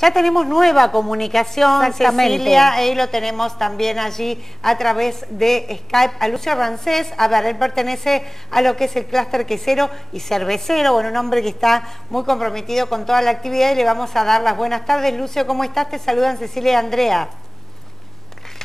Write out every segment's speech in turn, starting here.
Ya tenemos nueva comunicación, Cecilia, ahí lo tenemos también allí a través de Skype a Lucio Rancés. A ver, él pertenece a lo que es el clúster quesero y cervecero, bueno, un hombre que está muy comprometido con toda la actividad y le vamos a dar las buenas tardes. Lucio, ¿cómo estás? Te saludan Cecilia y Andrea.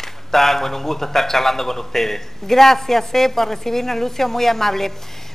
¿Cómo están? Bueno, un gusto estar charlando con ustedes. Gracias eh, por recibirnos, Lucio, muy amable.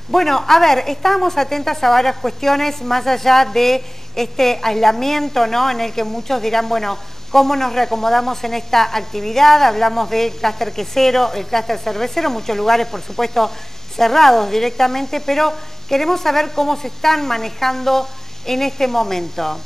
Bueno, a ver, estábamos atentas a varias cuestiones más allá de este aislamiento, ¿no? En el que muchos dirán, bueno, ¿cómo nos reacomodamos en esta actividad? Hablamos del clúster quesero, el clúster cervecero, muchos lugares, por supuesto, cerrados directamente, pero queremos saber cómo se están manejando en este momento.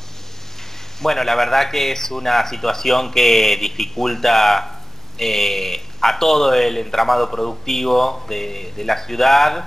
Bueno, la verdad que es una situación que dificulta eh, a todo el entramado productivo de la ciudad,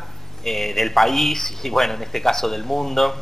eh, del país y bueno, en este caso del mundo.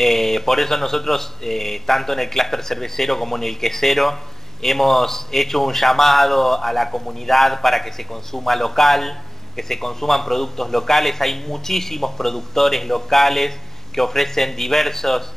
Eh, por eso nosotros, eh, tanto en el clúster cervecero como en el quesero, hemos hecho un llamado a la comunidad para que se consuma local, que se consuman productos locales. Hay muchísimos productores locales que ofrecen diversos,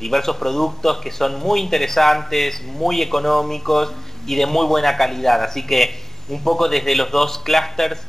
diversos productos que son muy interesantes, muy económicos y de muy buena calidad. Así que un poco desde los dos clústeres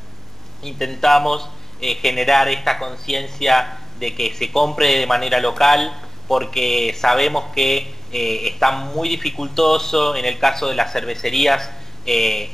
intentamos eh, generar esta conciencia de que se compre de manera local porque sabemos que eh, está muy dificultoso, en el caso de las cervecerías eh,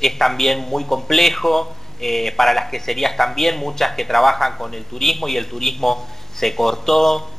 es, también muy complejo, para las queserías también, muchas que trabajan con el turismo y el turismo se cortó,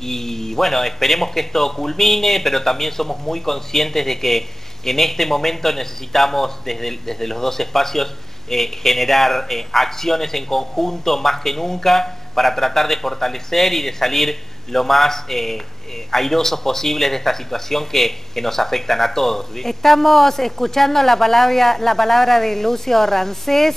y bueno, esperemos que esto culmine, pero también somos muy conscientes de que en este momento necesitamos desde, desde los dos espacios eh, generar eh, acciones en conjunto más que nunca para tratar de fortalecer y de salir lo más eh, airosos posibles de esta situación que, nos afectan a todos. Estamos escuchando la palabra, la palabra de Lucio Rancés,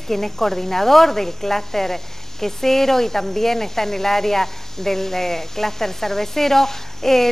quien es coordinador del clúster quesero y también está en el área del clúster cervecero.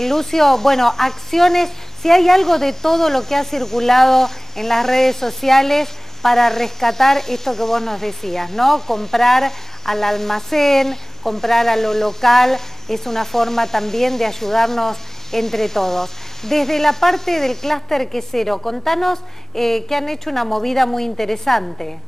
Lucio, bueno, acciones, si hay algo de todo lo que ha circulado en las redes sociales, para rescatar esto que vos nos decías, ¿no? Comprar al almacén, comprar a lo local, es una forma también de ayudarnos entre todos. Desde la parte del clúster quesero, contanos eh, que han hecho una movida muy interesante.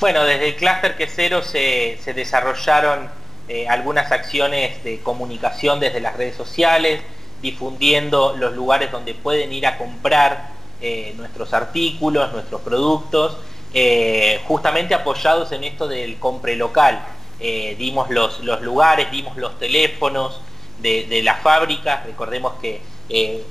Bueno, desde el clúster quesero se, se desarrollaron eh, algunas acciones de comunicación desde las redes sociales, difundiendo los lugares donde pueden ir a comprar eh, nuestros artículos, nuestros productos, eh, justamente apoyados en esto del compre local. Eh, dimos los, lugares, dimos los teléfonos de, las fábricas, recordemos que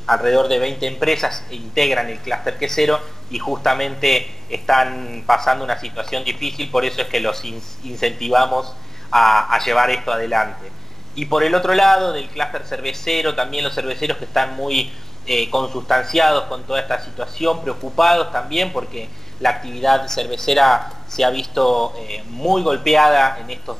alrededor de 20 empresas integran el clúster quesero y justamente están pasando una situación difícil, por eso es que los incentivamos a, a llevar esto adelante. Y por el otro lado, del clúster cervecero, también los cerveceros que están muy eh, consustanciados con toda esta situación, preocupados también porque la actividad cervecera se ha visto eh, muy golpeada en estos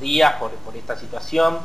días por, esta situación.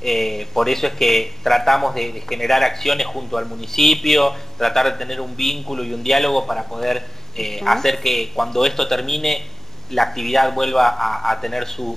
Eh, por eso es que tratamos de, generar acciones junto al municipio, tratar de tener un vínculo y un diálogo para poder hacer que cuando esto termine la actividad vuelva a, tener su,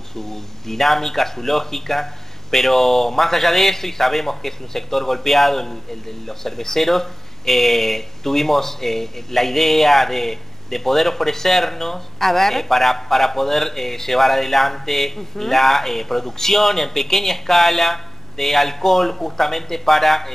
dinámica, su lógica pero más allá de eso, y sabemos que es un sector golpeado, el, de los cerveceros, eh, tuvimos eh, la idea de, poder ofrecernos eh, para, para, poder llevar adelante la producción en pequeña escala de alcohol justamente para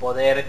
poder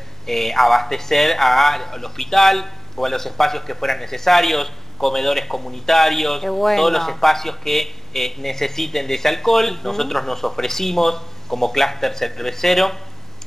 abastecer al hospital o a los espacios que fueran necesarios, comedores comunitarios, todos los espacios que eh, necesiten de ese alcohol. Nosotros nos ofrecimos como clúster cervecero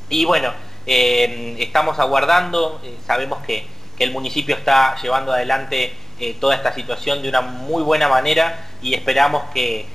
y bueno, eh, estamos aguardando, eh, sabemos que, el municipio está llevando adelante toda esta situación de una muy buena manera y esperamos que,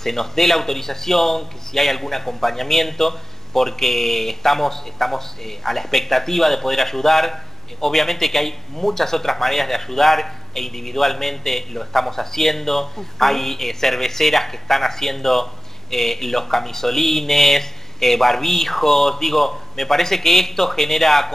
se nos dé la autorización, que si hay algún acompañamiento, porque estamos, estamos a la expectativa de poder ayudar obviamente que hay muchas otras maneras de ayudar e individualmente lo estamos haciendo. Hay eh, cerveceras que están haciendo eh, los camisolines, eh, barbijos. Digo, me parece que esto genera,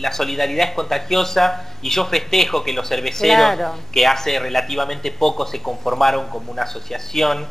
la, solidaridad es contagiosa y yo festejo que los cerveceros, que hace relativamente poco se conformaron como una asociación,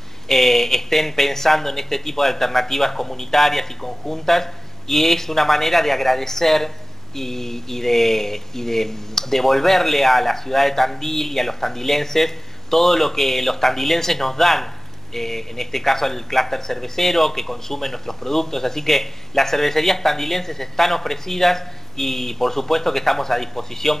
estén pensando en este tipo de alternativas comunitarias y conjuntas y es una manera de agradecer y, de, devolverle a la ciudad de Tandil y a los tandilenses todo lo que los tandilenses nos dan, eh, en este caso el clúster cervecero que consume nuestros productos, así que las cervecerías tandilenses están ofrecidas y por supuesto que estamos a disposición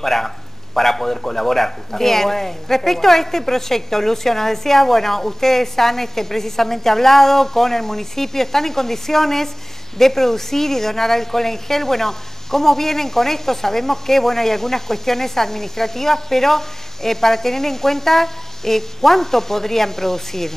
para, para poder colaborar justamente. Bien, respecto a este proyecto, Lucio, nos decía, bueno, ustedes han este, precisamente hablado con el municipio, están en condiciones de producir y donar alcohol en gel, bueno, ¿cómo vienen con esto? Sabemos que, bueno, hay algunas cuestiones administrativas, pero eh, para tener en cuenta eh, cuánto podrían producir.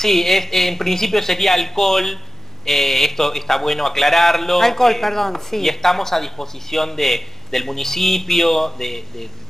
Sí, en principio sería alcohol, eh, esto está bueno aclararlo. Alcohol, perdón, sí. Y estamos a disposición del municipio,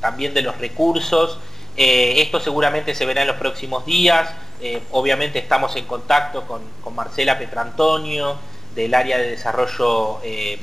también de los recursos. esto seguramente se verá en los próximos días. obviamente estamos en contacto con, con Marcela Petrantonio, del área de desarrollo, eh,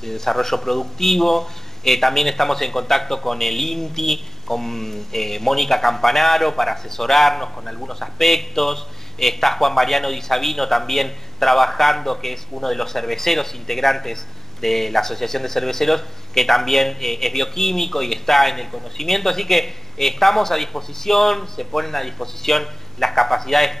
de desarrollo productivo. Eh, también estamos en contacto con el INTI, con eh, Mónica Campanaro para asesorarnos con algunos aspectos. Está Juan Mariano Di Sabino también trabajando, que es uno de los cerveceros integrantes de la Asociación de Cerveceros, que también es bioquímico y está en el conocimiento. Así que estamos a disposición, se ponen a disposición las capacidades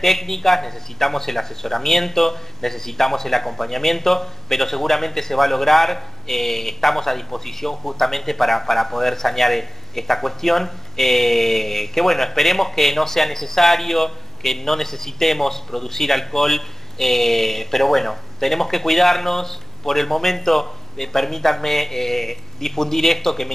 técnicas, necesitamos el asesoramiento, necesitamos el acompañamiento, pero seguramente se va a lograr, eh, estamos a disposición justamente para, poder sanear eh, esta cuestión, eh, que bueno, esperemos que no sea necesario, que no necesitemos producir alcohol, pero bueno, tenemos que cuidarnos, por el momento permítanme difundir esto que me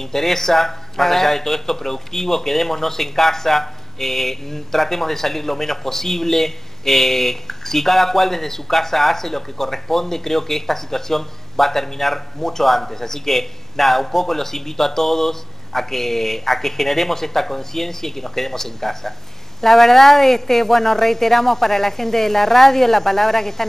interesa, más allá de todo esto productivo, quedémonos en casa, eh, tratemos de salir lo menos posible. Eh, si cada cual desde su casa hace lo que corresponde, creo que esta situación va a terminar mucho antes. Así que nada, un poco los invito a todos a que, a que generemos esta conciencia y que nos quedemos en casa. La verdad, este, bueno, reiteramos para la gente de la radio, la palabra que están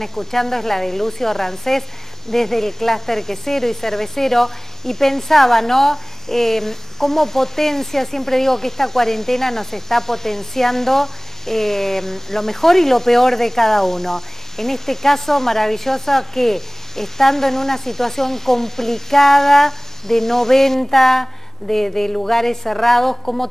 escuchando es la de Lucio Rancés, desde el clúster quesero y cervecero, y pensaba, ¿no?, eh, cómo potencia, siempre digo que esta cuarentena nos está potenciando eh, lo mejor y lo peor de cada uno. En este caso, maravilloso que estando en una situación complicada de 90, de, lugares cerrados, como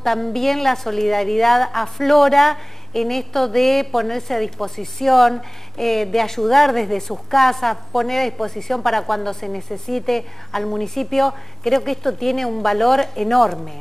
también la solidaridad aflora en esto de ponerse a disposición, eh, de ayudar desde sus casas, poner a disposición para cuando se necesite al municipio. Creo que esto tiene un valor enorme.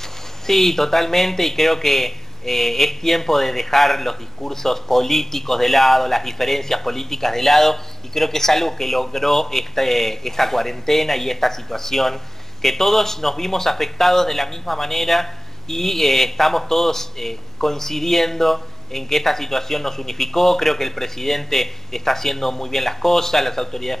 Sí, totalmente, y creo que eh, es tiempo de dejar los discursos políticos de lado, las diferencias políticas de lado, y creo que es algo que logró este, esta cuarentena y esta situación que todos nos vimos afectados de la misma manera y eh, estamos todos eh, coincidiendo en que esta situación nos unificó, creo que el presidente está haciendo muy bien las cosas, las autoridades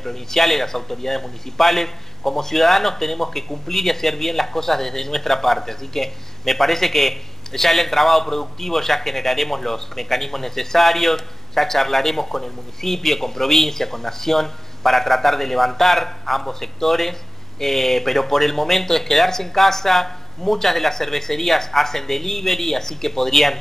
provinciales, las autoridades municipales, como ciudadanos tenemos que cumplir y hacer bien las cosas desde nuestra parte, así que me parece que ya el entramado productivo ya generaremos los mecanismos necesarios, ya charlaremos con el municipio, con provincia, con nación, para tratar de levantar ambos sectores eh, pero por el momento es quedarse en casa. Muchas de las cervecerías hacen delivery, así que podrían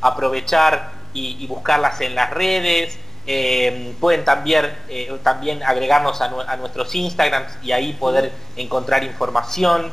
aprovechar y, buscarlas en las redes. Eh, pueden también, eh, también agregarnos a, nuestros Instagrams y ahí poder encontrar información.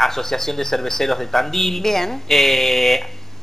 Asociación de Cerveceros de Tandil. Bien.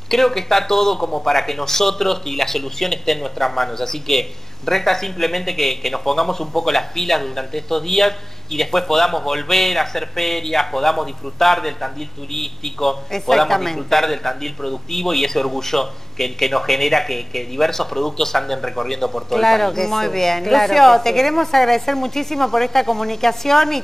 creo que está todo como para que nosotros y la solución esté en nuestras manos. Así que resta simplemente que nos pongamos un poco las pilas durante estos días y después podamos volver a hacer ferias, podamos disfrutar del Tandil turístico, podamos disfrutar del Tandil productivo y ese orgullo que, nos genera que, diversos productos anden recorriendo por todo el país. Claro que Muy bien. Lucio, te queremos agradecer muchísimo por esta comunicación y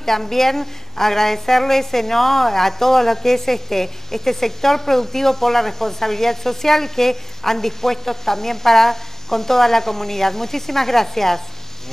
también agradecerles ¿no? a todo lo que es este, este sector productivo por la responsabilidad social que han dispuesto también para con toda la comunidad. Muchísimas gracias.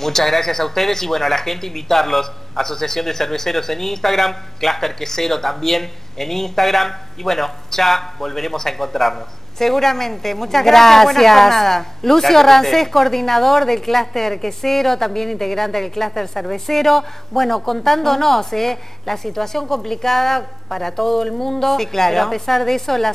Muchas gracias a ustedes y bueno, a la gente invitarlos, Asociación de Cerveceros en Instagram, Cluster Quesero también en Instagram y bueno, ya volveremos a encontrarnos. Seguramente, muchas gracias, buena jornada. Lucio Rancés, coordinador del clúster quesero, también integrante del clúster cervecero. Bueno, contándonos eh, la situación complicada para todo el mundo, sí, claro. pero a pesar de eso la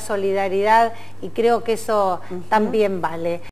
solidaridad y creo que eso también vale.